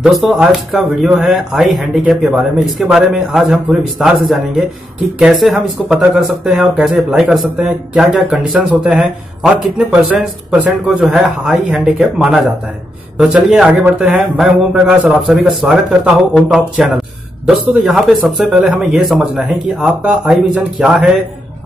दोस्तों, आज का वीडियो है आई हैंडीकैप के बारे में इसके बारे में आज हम पूरे विस्तार से जानेंगे कि कैसे हम इसको पता कर सकते हैं और कैसे अप्लाई कर सकते हैं क्या क्या कंडीशंस होते हैं और कितने परसेंट परसेंट को जो है हाई हैंडीकैप माना जाता है। तो चलिए आगे बढ़ते हैं। मैं ओम प्रकाश और आप सभी का स्वागत करता हूँ ओम टॉप चैनल। दोस्तों तो यहाँ पे सबसे पहले हमें यह समझना है कि आपका आई विजन क्या है,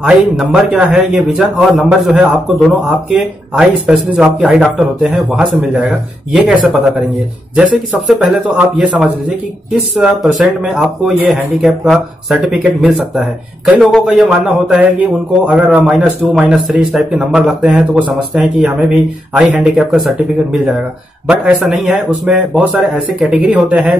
आई नंबर क्या है, ये विजन और नंबर जो है आपको दोनों आपके आई स्पेशलिस्ट जो आपके आई डॉक्टर होते हैं, वहाँ से मिल जाएगा। ये कैसे पता करेंगे? जैसे कि सबसे पहले तो आप ये समझ लीजिए कि किस परसेंट में आपको ये हैंडीकैप का सर्टिफिकेट मिल सकता है। कई लोगों का ये मानना होता है कि उनको अगर माइनस टू माइनस थ्री इस टाइप के नंबर लगते हैं तो वो समझते हैं कि हमें भी आई हैंडीकैप का सर्टिफिकेट मिल जाएगा। बट ऐसा नहीं है। उसमें बहुत सारे ऐसे कैटेगरी होते हैं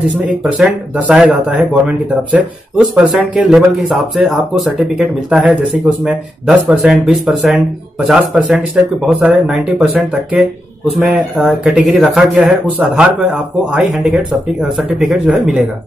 जिसमें एक परसेंट दर्शाया जाता है गवर्नमेंट की तरफ़ से। उस परसेंट के लेवल के हिसाब से आपको सर्टिफिकेट मिलता है। जैसे कि उसमें दस परसेंट बीस परसेंट पचास परसेंट इस टाइप के बहुत सारे नाइन्टी परसेंट तक के उसमें कैटेगरी रखा गया है। उस आधार पर आपको आई हैंडीकेट सर्टिफिकेट जो है मिलेगा।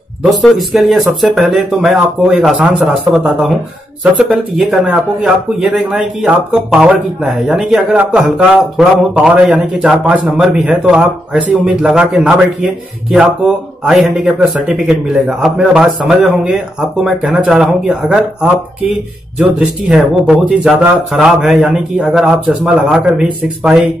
दोस्तों, इसके लिए सबसे पहले तो मैं आपको एक आसान सा रास्ता बताता हूँ। सबसे पहले तो ये करना है आपको कि आपको ये देखना है कि आपका पावर कितना है। यानी कि अगर आपका हल्का थोड़ा बहुत पावर है, यानी कि चार पाँच नंबर भी है तो आप ऐसी उम्मीद लगा के ना बैठिए कि आपको आई हैंडीकेप का सर्टिफिकेट मिलेगा। आप मेरा बात समझ रहे होंगे। आपको मैं कहना चाह रहा हूँ कि अगर आपकी जो दृष्टि है, वो बहुत ही ज़्यादा खराब है, यानी कि अगर आप चश्मा लगाकर भी six by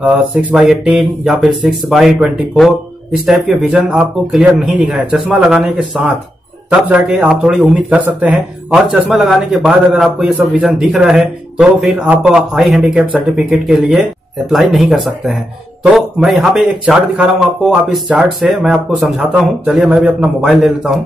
six by eighteen या फिर सिक्स बाई ट्वेंटी फोर इस टाइप के विजन आपको क्लियर नहीं दिख दिखा है। चश्मा लगाने के साथ तब जाके आप थोड़ी उम्मीद कर सकते हैं। और चश्मा लगाने के बाद अगर आपको ये सब विजन दिख रहा है तो फिर आप आई हैंडीकैप सर्टिफिकेट के लिए अप्लाई नहीं कर सकते हैं। तो मैं यहाँ पे एक चार्ट दिखा रहा हूँ आपको। आप इस चार्ट से मैं आपको समझाता हूँ। चलिए मैं भी अपना मोबाइल ले लेता हूँ।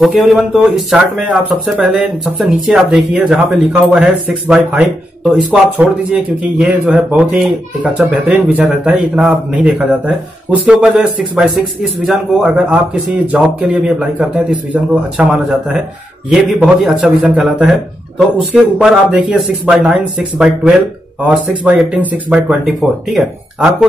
ओके एवरीवन तो इस चार्ट में आप सबसे पहले, सबसे नीचे आप देखिए, जहाँ पे लिखा हुआ है सिक्स बाई फाइव तो इसको आप छोड़ दीजिए, क्योंकि ये जो है बहुत ही एक अच्छा बेहतरीन विजन रहता है, इतना नहीं देखा जाता है। उसके ऊपर जो है सिक्स बाई सिक्स इस विजन को अगर आप किसी जॉब के लिए भी अप्लाई करते हैं तो इस विजन को अच्छा माना जाता है। ये भी बहुत ही अच्छा विजन कहलाता है। तो उसके ऊपर आप देखिए six by nine six by twelve और six by eighteen six by twenty four ठीक है? आपको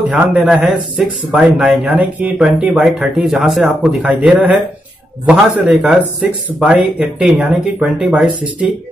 ध्यान देना है सिक्स बाई नाइन यानी कि ट्वेंटी बाई थर्टी जहाँ से आपको दिखाई दे रहा है। वहाँ से लेकर सिक्स बाई एटीन यानी कि ट्वेंटी बाई सिक्सटी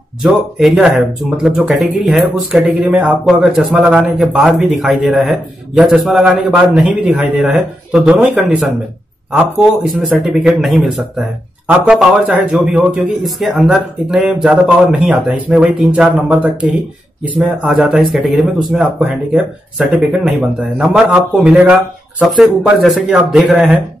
जो एरिया है, जो मतलब जो कैटेगरी है, उस कैटेगरी में आपको अगर चश्मा लगाने के बाद भी दिखाई दे रहा है या चश्मा लगाने के बाद नहीं भी दिखाई दे रहा है तो दोनों ही कंडीशन में आपको इसमें सर्टिफिकेट नहीं मिल सकता है। आपका पावर चाहे जो भी हो, क्योंकि इसके अंदर इतने ज़्यादा पावर नहीं आता है। इसमें वही तीन चार नंबर तक के ही इसमें आ जाता है इस कैटेगरी में तो उसमें आपको हैंडीकैप सर्टिफिकेट नहीं बनता है। नंबर आपको मिलेगा सबसे ऊपर, जैसे कि आप देख रहे हैं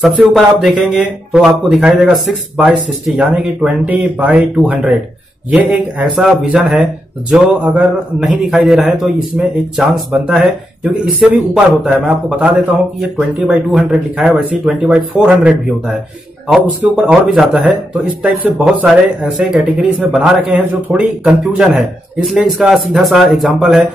सबसे ऊपर आप देखेंगे तो आपको दिखाई देगा सिक्स बाय सिक्सटी यानी कि ट्वेंटी बाय टू हंड्रेड ये एक ऐसा विजन है जो अगर नहीं दिखाई दे रहा है तो इसमें एक चांस बनता है, क्योंकि इससे भी ऊपर होता है। मैं आपको बता देता हूँ कि ये ट्वेंटी बाई टू हंड्रेड लिखा है, वैसे ही ट्वेंटी बाई फोर हंड्रेड भी होता है। और उसके ऊपर और भी जाता है तो इस टाइप से बहुत सारे ऐसे कैटेगरी इसमें बना रखे हैं जो थोड़ी कंफ्यूजन है। इसलिए इसका सीधा सा एग्ज़ाम्पल है,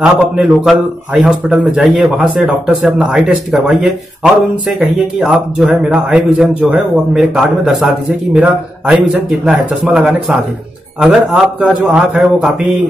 आप अपने लोकल आई हॉस्पिटल में जाइए, वहाँ से डॉक्टर से अपना आई टेस्ट करवाइए और उनसे कहिए कि आप जो है मेरा आई विजन जो है वो मेरे कार्ड में दर्शा दीजिए कि मेरा आई विजन कितना है, चश्मा लगाने के साथ ही। अगर आपका जो आँख है वो काफ़ी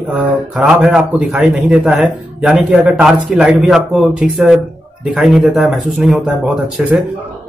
खराब है, आपको दिखाई नहीं देता है, यानी कि अगर टार्च की लाइट भी आपको ठीक से दिखाई नहीं देता है, महसूस नहीं होता है बहुत अच्छे से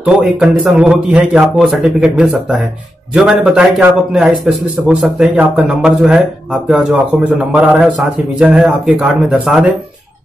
तो एक कंडीशन वो होती है कि आपको सर्टिफिकेट मिल सकता है। जो मैंने बताया कि आप अपने आई स्पेशलिस्ट से बोल सकते हैं कि आपका नंबर जो है, आपका जो आँखों में जो नंबर आ रहा है, साथ ही विजन है, आपके कार्ड में दर्शा दे।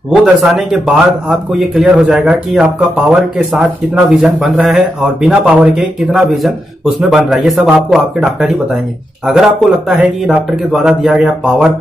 वो दर्शाने के बाद आपको ये क्लियर हो जाएगा कि आपका पावर के साथ कितना विजन बन रहा है और बिना पावर के कितना विजन उसमें बन रहा है। ये सब आपको आपके डॉक्टर ही बताएँगे। अगर आपको लगता है कि डॉक्टर के द्वारा दिया गया पावर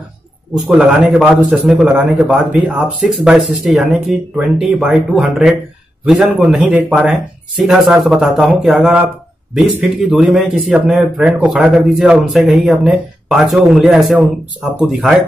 उसको लगाने के बाद, उस चश्मे को लगाने के बाद भी आप सिक्स बाय सिक्सटी यानी कि twenty by two hundred vision को नहीं देख पा रहे हैं। सीधा सार से बताता हूँ कि अगर आप 20 फीट की दूरी में किसी अपने फ्रेंड को खड़ा कर दीजिए और उनसे कही कि अपने पाँचों उंगलियाँ ऐसे आपको दिखाए।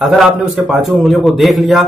अगर आपने उसके पाँचों उंगलियों को देख लिया,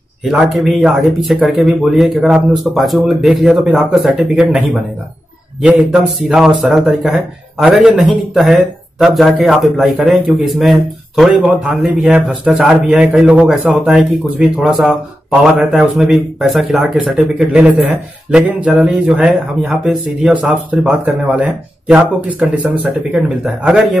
हिला के भी या आगे पीछे करके भी बोलिए कि अगर आपने उसको पाँचों उंगली देख लिया तो फिर आपका सर्टिफिकेट नहीं बनेगा। ये एकदम सीधा और सरल तरीका है। अगर ये नहीं दिखता है, तब जाके आप अप्लाई करें, क्योंकि इसमें थोड़ी बहुत धांधली भी है, भ्रष्टाचार भी है। कई लोगों का ऐसा होता है कि कुछ भी थोड़ा सा पावर रहता है, उसमें भी पैसा खिला के सर्टिफिकेट ले लेते हैं। लेकिन जनरली जो है, हम यहाँ पे सीधी और साफ़ सुथरी बात करने वाले हैं कि आपको किस कंडीशन में सर्टिफिकेट मिलता है। अगर ये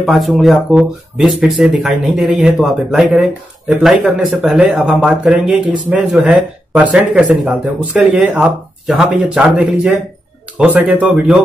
पाँच उंगली आपको बीस फीट से दिखाई नहीं दे रही है तो आप अप्लाई करें। अप्लाई करने से पहले अब हम बात करेंगे कि इसमें जो है परसेंट कैसे निकालते हैं। उसके लिए आप यहाँ पे ये चार्ट देख लीजिए। हो सके तो वीडियो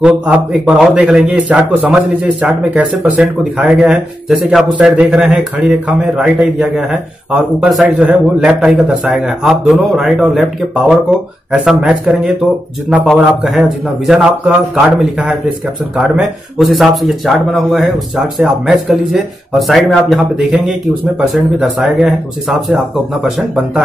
को आप एक बार और देख लेंगे, इस चार्ट को समझ लीजिए, इस चार्ट में कैसे परसेंट को दिखाया गया है। जैसे कि आप उस साइड देख रहे हैं, खड़ी रेखा में राइट आई दिया गया है और ऊपर साइड जो है वो लेफ़्ट आई का दर्शाया गया है। आप दोनों राइट और लेफ़्ट के पावर को ऐसा मैच करेंगे तो जितना पावर आपका है, जितना विजन आपका कार्ड में लिखा है प्रिस्क्रिप्शन कार्ड में, उस हिसाब से ये चार्ट बना हुआ है। उस चार्ट से आप मैच कर लीजिए और साइड में आप यहाँ पे देखेंगे कि उसमें परसेंट भी दर्शाया गया है। उस हिसाब से आपका उतना परसेंट बनता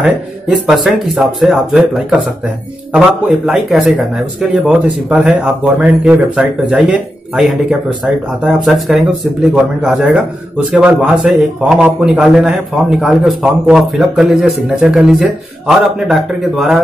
है। इस परसेंट के हिसाब से आप जो है अप्लाई कर सकते हैं। अब आपको अप्लाई कैसे करना है, उसके लिए बहुत ही सिंपल है। आप गवर्नमेंट के वेबसाइट पर जाइए आई हैंडीकैप वेबसाइट आता है, आप सर्च करेंगे तो सिंपली गवर्नमेंट का आ जाएगा। उसके बाद वहाँ से एक फॉर्म आपको निकाल लेना है। फॉर्म निकाल के उस फॉर्म को आप फिलअप कर लीजिए सिग्नेचर कर लीजिए और अपने डॉक्टर के द्वारा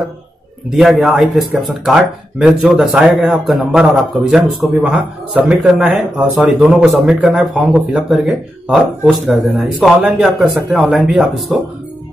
दिया गया आई प्रिस्क्रिप्शन कार्ड में जो दर्शाया गया आपका नंबर और आपका विजन उसको भी वहाँ सबमिट करना है। सॉरी दोनों को सबमिट करना है फॉर्म को फिलअप करके और पोस्ट कर देना है। इसको ऑनलाइन भी आप कर सकते हैं ऑनलाइन भी आप इसको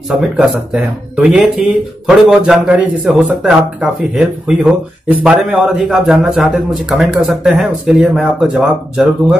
सबमिट कर सकते हैं। तो ये थी थोड़ी बहुत जानकारी जिसे हो सकता है आपकी काफ़ी हेल्प हुई हो। इस बारे में और अधिक आप जानना चाहते हैं तो मुझे कमेंट कर सकते हैं। उसके लिए मैं आपका जवाब ज़रूर दूँगा।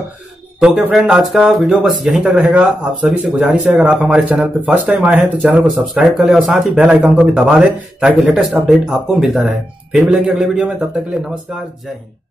तो ओके फ्रेंड आज का वीडियो बस यहीं तक रहेगा। आप सभी से गुजारिश है, अगर आप हमारे चैनल पर फ़र्स्ट टाइम आए हैं तो चैनल को सब्सक्राइब कर ले और साथ ही बेल आइकन को भी दबा दे ताकि लेटेस्ट अपडेट आपको मिलता रहे। फिर मिलेंगे अगले वीडियो में। तब तक के लिए नमस्कार, जय हिंद।